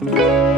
Música